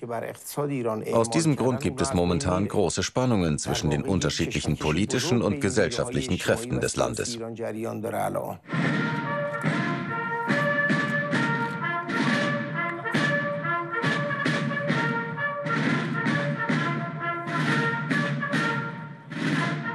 Aus diesem Grund gibt es momentan große Spannungen zwischen den unterschiedlichen politischen und gesellschaftlichen Kräften des Landes.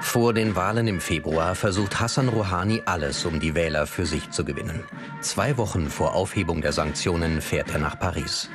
Vor den Wahlen im Februar versucht Hassan Rouhani alles, um die Wähler für sich zu gewinnen. Zwei Wochen vor Aufhebung der Sanktionen fährt er nach Paris.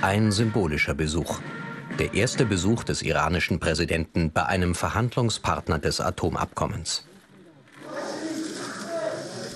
Ein symbolischer Besuch. Der erste Besuch des iranischen Präsidenten bei einem Verhandlungspartner des Atomabkommens.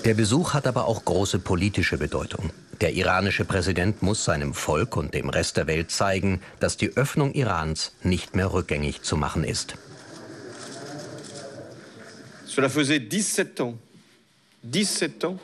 Der Besuch hat aber auch große politische Bedeutung. Der iranische Präsident muss seinem Volk und dem Rest der Welt zeigen, dass die Öffnung Irans nicht mehr rückgängig zu machen ist. Cela faisait 17 ans, 17 ans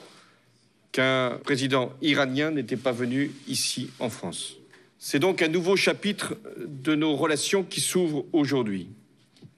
qu'un président iranien n'était pas venu ici en France. C'est donc un nouveau chapitre de nos relations qui s'ouvre aujourd'hui.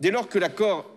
Dès lors que l'accord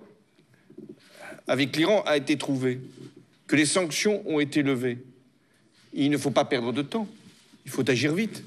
avec l'Iran a été trouvé, que les sanctions ont été levées, il ne faut pas perdre de temps, il faut agir vite.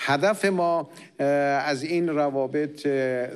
هدف ما از این روابط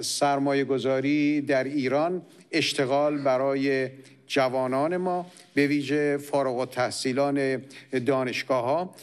سرمایه گذاری در ایران اشتغال برای جوانان ما به ویژه فارغ التحصیلان دانشگاه ها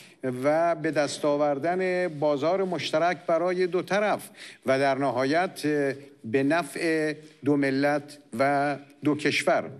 و به دست آوردن بازار مشترک برای دو طرف و در نهایت به نفع دو ملت و دو کشور.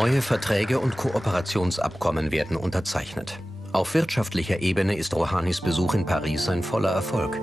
Neue Verträge und Kooperationsabkommen werden unterzeichnet. Auf wirtschaftlicher Ebene ist Rouhanis Besuch in Paris ein voller Erfolg.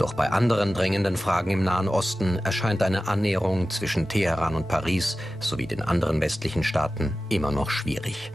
Doch bei anderen drängenden Fragen im Nahen Osten erscheint eine Annäherung zwischen Teheran und Paris sowie den anderen westlichen Staaten immer noch schwierig.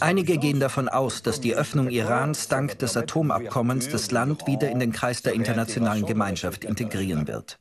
Einige gehen davon aus, dass die Öffnung Irans dank des Atomabkommens das Land wieder in den Kreis der internationalen Gemeinschaft integrieren wird.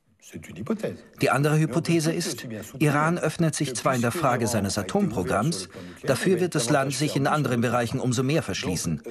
Die andere Hypothese ist, Iran öffnet sich zwar in der Frage seines Atomprogramms, dafür wird das Land sich in anderen Bereichen umso mehr verschließen.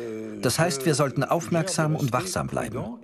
Das heißt, wir sollten aufmerksam und wachsam bleiben.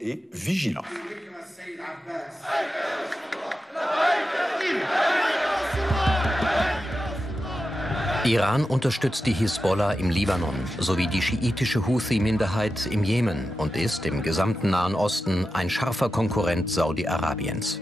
Iran unterstützt die Hisbollah im Libanon sowie die schiitische Houthi-Minderheit im Jemen und ist im gesamten Nahen Osten ein scharfer Konkurrent Saudi-Arabiens.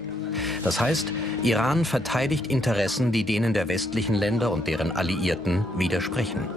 Das heißt, Iran verteidigt Interessen, die denen der westlichen Länder und deren Alliierten widersprechen.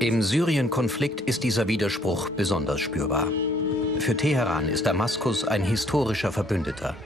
Im Syrien-Konflikt ist dieser Widerspruch besonders spürbar. Für Teheran ist Damaskus ein historischer Verbündeter.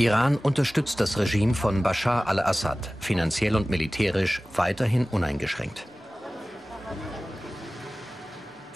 Iran unterstützt das Regime von Bashar al-Assad finanziell und militärisch weiterhin uneingeschränkt.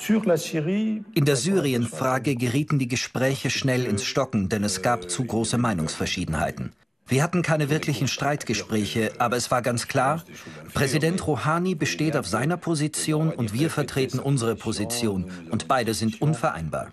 In der Syrien-Frage gerieten die Gespräche schnell ins Stocken, denn es gab zu große Meinungsverschiedenheiten. Wir hatten keine wirklichen Streitgespräche, aber es war ganz klar, Präsident Rouhani besteht auf seiner Position und wir vertreten unsere Position. Und beide sind unvereinbar.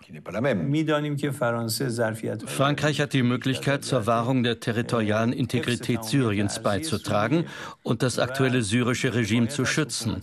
Frankreich hat die Möglichkeit, zur Wahrung der territorialen Integrität Syriens beizutragen und das aktuelle syrische Regime zu schützen.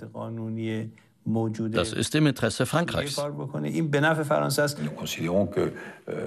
Das ist im Interesse Frankreichs.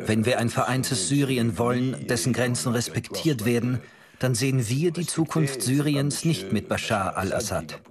Wenn wir ein vereintes Syrien wollen, dessen Grenzen respektiert werden, dann sehen wir die Zukunft Syriens nicht mit Bashar al-Assad.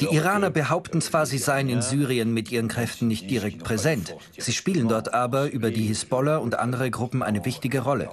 Die Iraner behaupten zwar, sie seien in Syrien mit ihren Kräften nicht direkt präsent, sie spielen dort aber über die Hisbollah und andere Gruppen eine wichtige Rolle.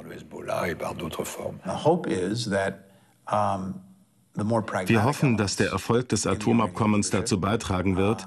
Wir hoffen, dass der Erfolg des Atomabkommens dazu beitragen wird,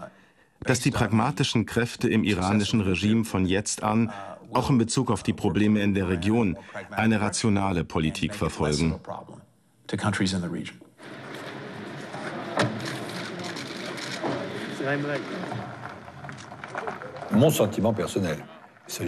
dass die pragmatischen Kräfte im iranischen Regime von jetzt an, auch in Bezug auf die Probleme in der Region, eine rationale Politik verfolgen.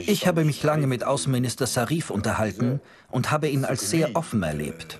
Ich habe mich lange mit Außenminister Sarif unterhalten und habe ihn als sehr offen erlebt.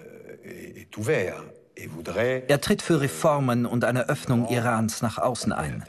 Er tritt für Reformen und eine Öffnung Irans nach außen ein.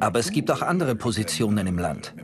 Aber es gibt auch andere Positionen im Land.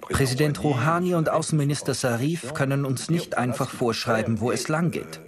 Präsident Rouhani und Außenminister Sarif können uns nicht einfach vorschreiben, wo es langgeht.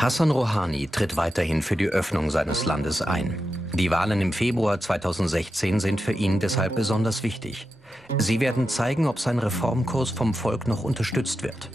Hassan Rouhani tritt weiterhin für die Öffnung seines Landes ein. Die Wahlen im Februar 2016 sind für ihn deshalb besonders wichtig. Sie werden zeigen, ob sein Reformkurs vom Volk noch unterstützt wird.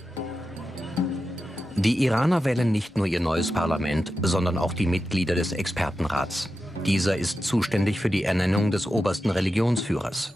Die Iraner wählen nicht nur ihr neues Parlament, sondern auch die Mitglieder des Expertenrats. Dieser ist zuständig für die Ernennung des obersten Religionsführers.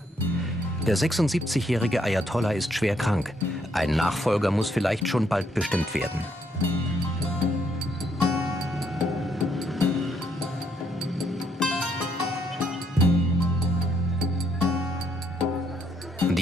Der 76-jährige Ayatollah ist schwer krank. Ein Nachfolger muss vielleicht schon bald bestimmt werden.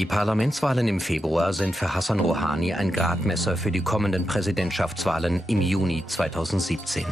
Parlamentswahlen im Februar sind für Hassan Rouhani ein Gradmesser für die kommenden Präsidentschaftswahlen im Juni 2017.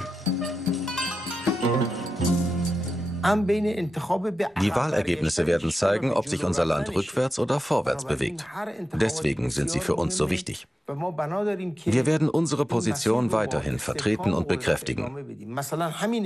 Die Wahlergebnisse werden zeigen, ob sich unser Land rückwärts oder vorwärts bewegt. Deswegen sind sie für uns so wichtig. Wir werden unsere Position weiterhin vertreten und bekräftigen.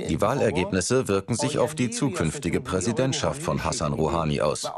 Die Wahlergebnisse wirken sich auf die zukünftige Präsidentschaft von Hassan Rouhani aus.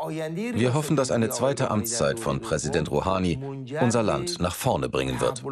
Wir hoffen, dass eine zweite Amtszeit von Präsident Rouhani unser Land nach vorne bringen wird.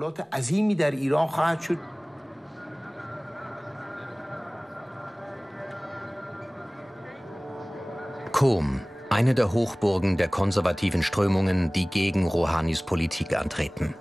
Qom, eine der Hochburgen der konservativen Strömungen, die gegen Rouhanis Politik antreten.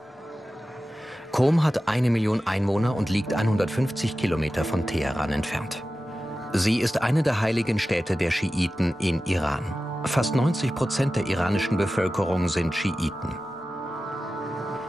Qom hat eine Million Einwohner und liegt 150 Kilometer von Teheran entfernt. Sie ist eine der heiligen Städte der Schiiten in Iran. Fast 90 Prozent der iranischen Bevölkerung sind Schiiten.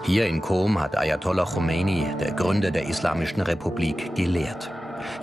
Hier in Qom hat Ayatollah Khomeini, der Gründer der Islamischen Republik, gelehrt.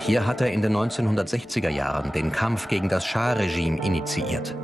Hier hat er in den 1960er Jahren den Kampf gegen das Schah-Regime initiiert.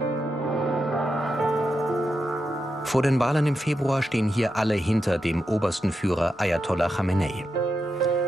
Vor den Wahlen im Februar stehen hier alle hinter dem obersten Führer Ayatollah Khamenei.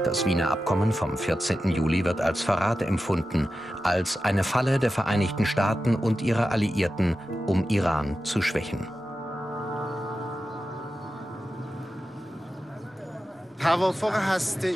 Das Wiener Abkommen vom 14. Juli wird als Verrat empfunden, als eine Falle der Vereinigten Staaten und ihrer Alliierten, um Iran zu schwächen.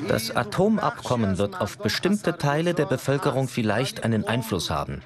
Das Atomabkommen wird auf bestimmte Teile der Bevölkerung vielleicht einen Einfluss haben.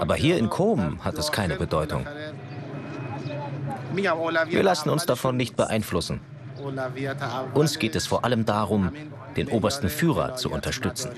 Aber hier in Qom hat es keine Bedeutung. Wir lassen uns davon nicht beeinflussen. Uns geht es vor allem darum, den obersten Führer zu unterstützen.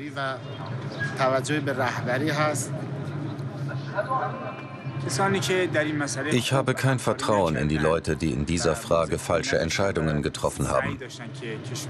Ich habe kein Vertrauen in die Leute, die in dieser Frage falsche Entscheidungen getroffen haben.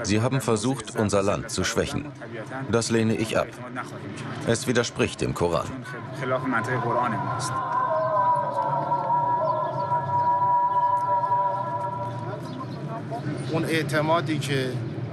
Sie haben versucht, unser Land zu schwächen. Das lehne ich ab. Es widerspricht dem Koran.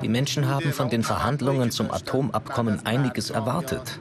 Die Menschen haben von den Verhandlungen zum Atomabkommen einiges erwartet.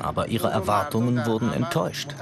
Aber ihre Erwartungen wurden enttäuscht.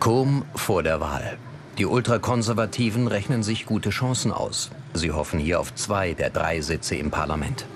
Qom vor der Wahl. Die Ultrakonservativen rechnen sich gute Chancen aus. Sie hoffen hier auf zwei der drei Sitze im Parlament.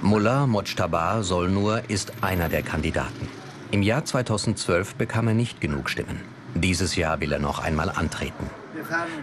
Mullah Mojtaba Solnur ist einer der Kandidaten. Im Jahr 2012 bekam er nicht genug Stimmen. Dieses Jahr will er noch einmal antreten.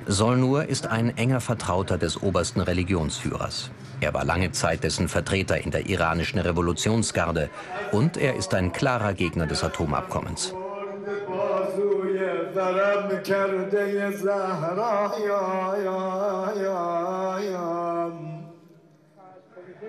Solnur ist ein enger Vertrauter des obersten Religionsführers. Er war lange Zeit dessen Vertreter in der iranischen Revolutionsgarde und er ist ein klarer Gegner des Atomabkommens.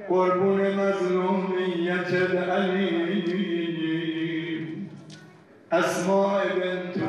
قربون مظلومیت علی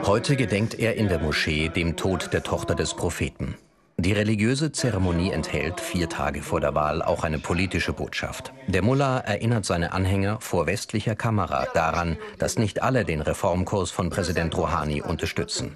Heute gedenkt er in der Moschee dem Tod der Tochter des Propheten. Die religiöse Zeremonie enthält vier Tage vor der Wahl auch eine politische Botschaft. Der Mullah erinnert seine Anhänger vor westlicher Kamera daran, dass nicht alle den Reformkurs von Präsident Rouhani unterstützen.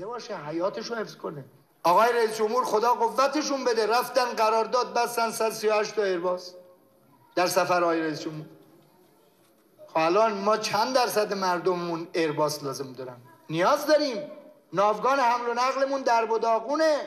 در سفر آقای رئیس جمهور الان ما چند درصد مردممون ایرباس لازم دارن؟ نیاز داریم. ناوگان حمل و نقلمون در بداغونه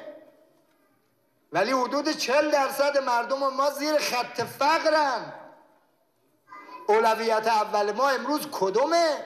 ولی حدود چل درصد مردم ما زیر خط فقرن. اولویت اول ما امروز کدومه؟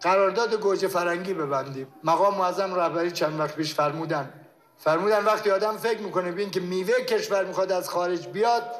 قرارداد گوجه فرنگی ببندیم. مقام معظم رهبری چند وقت پیش فرمودن. فرمودن وقتی آدم فکر می‌کنه ببین که میوه کشور می‌خواد از خارج بیاد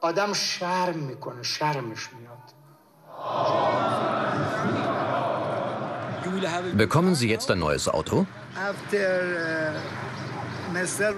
آدم شرم می‌کنه شرمش میاد. Bekommen Sie jetzt ein neues Auto?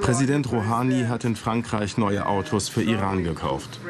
Präsident Rouhani hat in Frankreich neue Autos für Iran gekauft.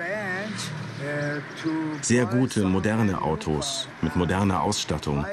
Sehr gute, moderne Autos mit moderner Ausstattung.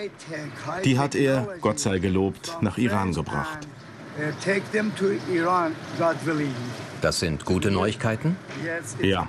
Die hat er, Gott sei gelobt, nach Iran gebracht. Das sind gute Neuigkeiten? Ja.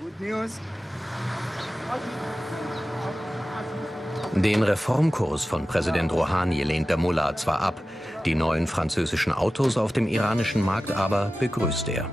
Den Reformkurs von Präsident Rouhani lehnt der Mullah zwar ab, die neuen französischen Autos auf dem iranischen Markt aber begrüßt er.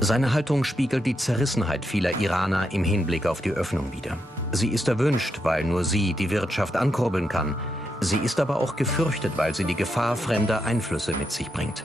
Seine Haltung spiegelt die Zerrissenheit vieler Iraner im Hinblick auf die Öffnung wider. Sie ist erwünscht, weil nur sie die Wirtschaft ankurbeln kann. Sie ist aber auch gefürchtet, weil sie die Gefahr fremder Einflüsse mit sich bringt.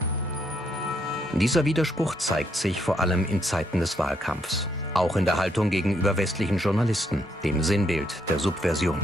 Dieser Widerspruch zeigt sich vor allem in Zeiten des Wahlkampfs. Auch in der Haltung gegenüber westlichen Journalisten, dem Sinnbild der Subversion.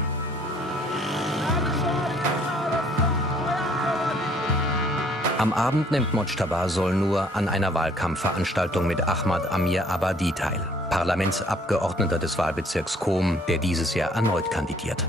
Am Abend nimmt Mojtaba Solnur an einer Wahlkampfveranstaltung mit Ahmad Amir Abadi teil, Parlamentsabgeordneter des Wahlbezirks Qom, der dieses Jahr erneut kandidiert.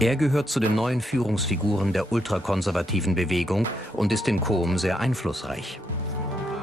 Er gehört zu den neuen Führungsfiguren der ultrakonservativen Bewegung und ist in Qom sehr einflussreich.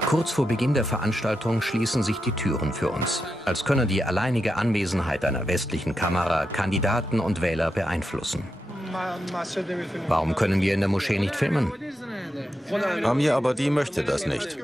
Kurz vor Beginn der Veranstaltung schließen sich die Türen für uns, als könne die alleinige Anwesenheit einer westlichen Kamera Kandidaten und Wähler beeinflussen. Warum können wir in der Moschee nicht filmen? Amir Abadi möchte das nicht.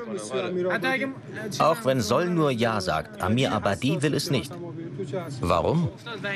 Auch wenn Soll nur Ja sagt, Amir Abadi will es nicht. Warum?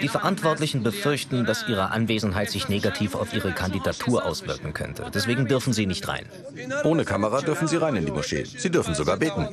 Die Verantwortlichen befürchten, dass ihre Anwesenheit sich negativ auf ihre Kandidatur auswirken könnte. Deswegen dürfen sie nicht rein. Ohne Kamera dürfen sie rein in die Moschee. Sie dürfen sogar beten.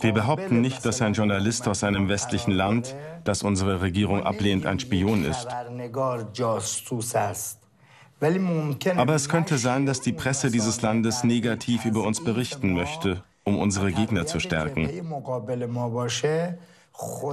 Wir behaupten nicht, dass ein Journalist aus einem westlichen Land, das unsere Regierung ablehnt, ein Spion ist. Aber es könnte sein, dass die Presse dieses Landes negativ über uns berichten möchte, um unsere Gegner zu stärken.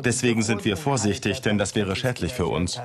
Deswegen sind wir vorsichtig, denn das wäre schädlich für uns.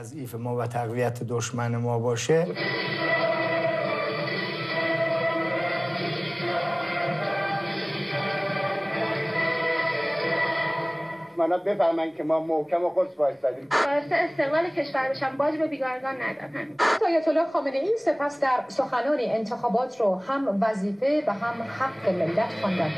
دشمنا بفهمن که ما محکم و خود وایستادیم باعث استقلال کشور بشن باج به بیگانگان ندن آیت الله خامنه ای سپس در سخنان انتخابات رو هم وظیفه و هم حق ملت خواندن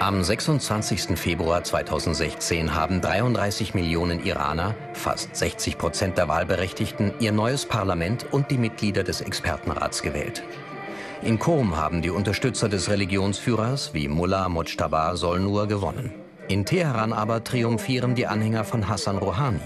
Am 26. Februar 2016 haben 33 Millionen Iraner, fast 60 Prozent der Wahlberechtigten, ihr neues Parlament und die Mitglieder des Expertenrats gewählt. In Qom haben die Unterstützer des Religionsführers wie Mullah Mojtaba Solnur gewonnen. In Teheran aber triumphieren die Anhänger von Hassan Rouhani.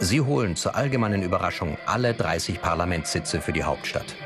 Sie holen zur allgemeinen Überraschung alle 30 Parlamentssitze für die Hauptstadt.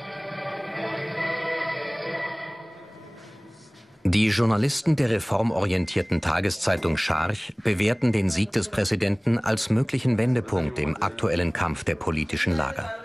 Die Journalisten der reformorientierten Tageszeitung Scharch bewerten den Sieg des Präsidenten als möglichen Wendepunkt im aktuellen Kampf der politischen Lager.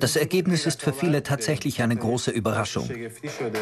Das Ergebnis ist für viele tatsächlich eine große Überraschung.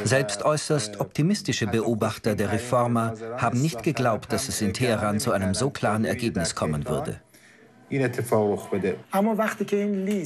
Selbst äußerst optimistische Beobachter der Reformer haben nicht geglaubt, dass es in Teheran zu einem so klaren Ergebnis kommen würde.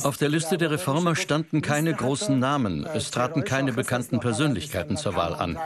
Auf der Liste der Reformer standen keine großen Namen. Es traten keine bekannten Persönlichkeiten zur Wahl an.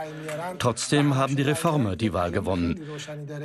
Trotzdem haben die Reformer die Wahl gewonnen.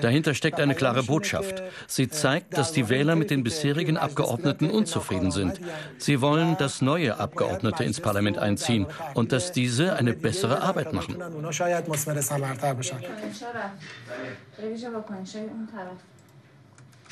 Dahinter steckt eine klare Botschaft. Sie zeigt, dass die Wähler mit den bisherigen Abgeordneten unzufrieden sind. Sie wollen, dass neue Abgeordnete ins Parlament einziehen und dass diese eine bessere Arbeit machen.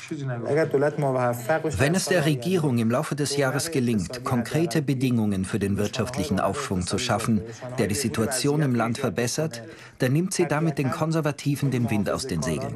Wenn es der Regierung im Laufe des Jahres gelingt, konkrete Bedingungen für den wirtschaftlichen Aufschwung zu schaffen, der die Situation im Land verbessert, dann nimmt sie damit den Konservativen den Wind aus den Segeln.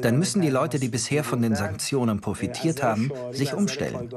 Dann müssen die Leute, die bisher von den Sanktionen profitiert haben, sich umstellen.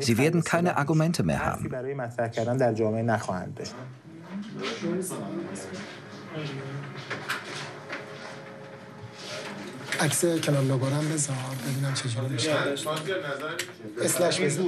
Sie werden keine Argumente mehr haben. عکس کنار لوگارم بذار ببینم چجوری میشه. اسلش بزن.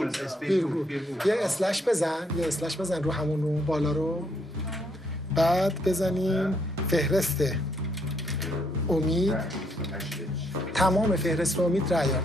یه اسلش بزن یه اسلش بزن رو همون رو بالا رو. بعد بزنیم فهرست امید. تمام فهرست امید رعیان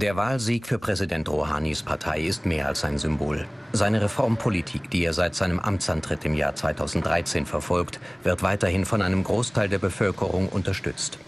Der Wahlsieg für Präsident Rouhanis Partei ist mehr als ein Symbol. Seine Reformpolitik, die er seit seinem Amtsantritt im Jahr 2013 verfolgt, wird weiterhin von einem Großteil der Bevölkerung unterstützt.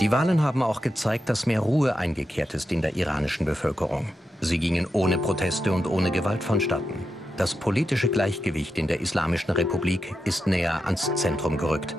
Die Wahlen haben auch gezeigt, dass mehr Ruhe eingekehrt ist in der iranischen Bevölkerung. Sie gingen ohne Proteste und ohne Gewalt vonstatten. Das politische Gleichgewicht in der Islamischen Republik ist näher ans Zentrum gerückt.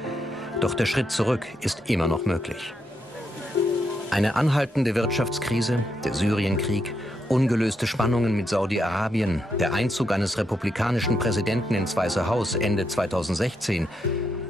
Doch der Schritt zurück ist immer noch möglich. Eine anhaltende Wirtschaftskrise, der Syrienkrieg, ungelöste Spannungen mit Saudi-Arabien, der Einzug eines republikanischen Präsidenten ins Weiße Haus Ende 2016.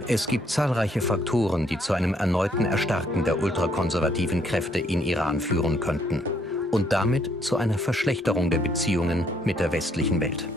Es gibt zahlreiche Faktoren, die zu einem erneuten Erstarken der ultrakonservativen Kräfte in Iran führen könnten und damit zu einer Verschlechterung der Beziehungen mit der westlichen Welt.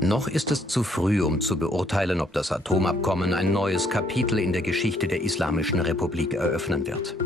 Noch ist es zu früh, um zu beurteilen, ob das Atomabkommen ein neues Kapitel in der Geschichte der Islamischen Republik eröffnen wird.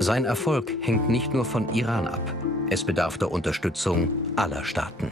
Sein Erfolg hängt nicht nur von Iran ab. Es bedarf der Unterstützung aller Staaten.